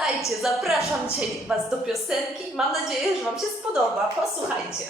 Witajcie, zapraszam dzisiaj Was do piosenki. Mam nadzieję, że Wam się spodoba. Posłuchajcie.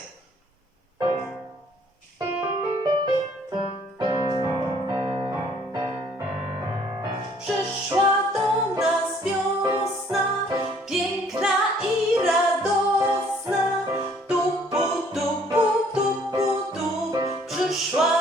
Przyszła do nas wiosna, piękna i radosna. Tupu, tupu, tupu, tup. Przyszła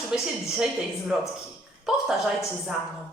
Nauczymy się dzisiaj tej zwrotki. Powtarzajcie za mną.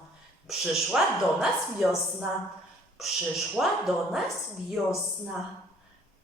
Przyszła do nas wiosna. Przyszła do nas wiosna.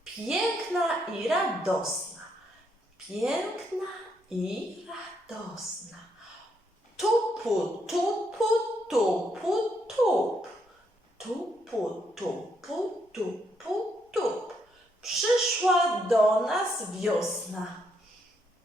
Piękna i radosna. Piękna i radosna. Tupu, tupu, tupu, tup. Tupu, tupu, tupu, tup. Przyszła do nas wiosna.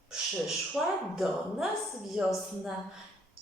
Przyszła do nas wiosna.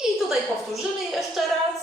I tutaj powtórzymy jeszcze raz.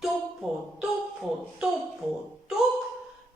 Tupu, tupu, tupu, tup.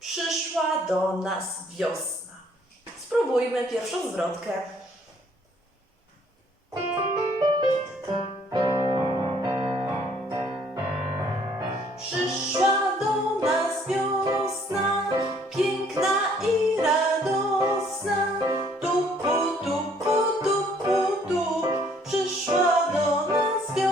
Przyszła do nas wiosna. Spróbujmy pierwszą zwrotkę.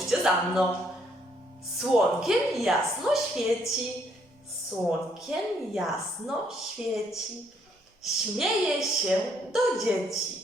Powtórzcie za mną. Słonkiem jasno świeci, słonkiem jasno świeci. Śmieje się do dzieci,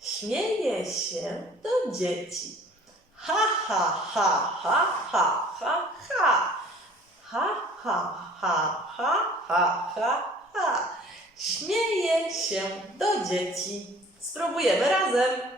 śmieje się do dzieci. Ha, ha, ha, ha, ha, ha, ha. Ha, ha, ha, ha, ha, ha, ha. Śmieje się do dzieci. Spróbujemy razem.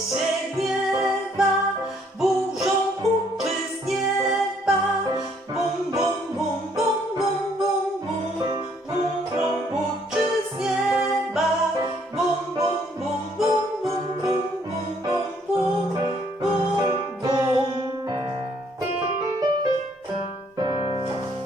Się gniewa, burzą huczy z nieba. Bum, bum, bum, bum, bum, bum, bum. Burzą huczy z nieba. Bum, bum, bum, bum, bum, bum, bum, bum, bum, bum, bum.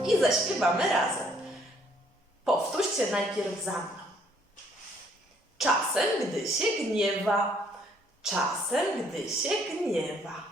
I zaśpiewamy razem. Powtórzcie najpierw za mną. Czasem, gdy się gniewa, czasem, gdy się gniewa,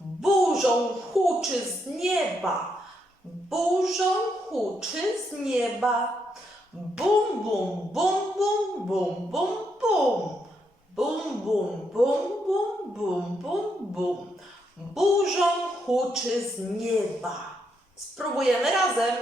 burzą huczy z nieba, burzą huczy z nieba. Bum, bum, bum, bum, bum, bum, bum. Bum, bum, bum, bum, bum, bum, bum. Burzą huczy z nieba. Spróbujemy razem.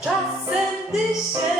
Czasem, gdy się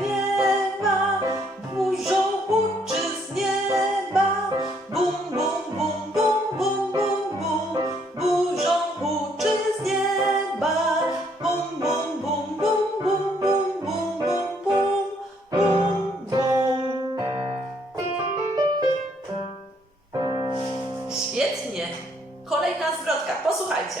Świetnie. Kolejna zwrotka. Posłuchajcie.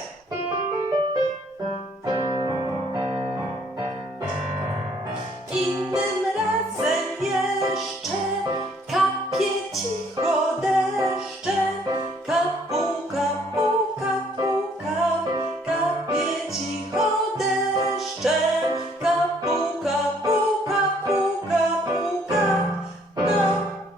Innym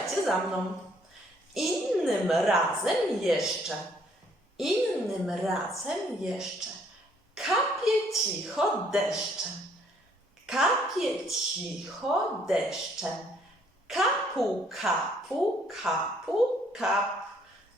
Powtarzajcie za mną. Innym razem jeszcze. Innym razem jeszcze. Kapie cicho deszczem. Kapie cicho deszczem. Kapu, kapu, kapu, kap.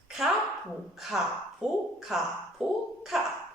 Kapu, kapu, kapu, kap.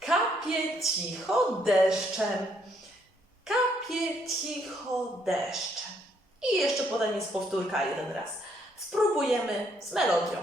Kapie cicho deszczem. Kapie cicho deszczem. I jeszcze podanie z powtórka jeden raz. Spróbujemy z melodią.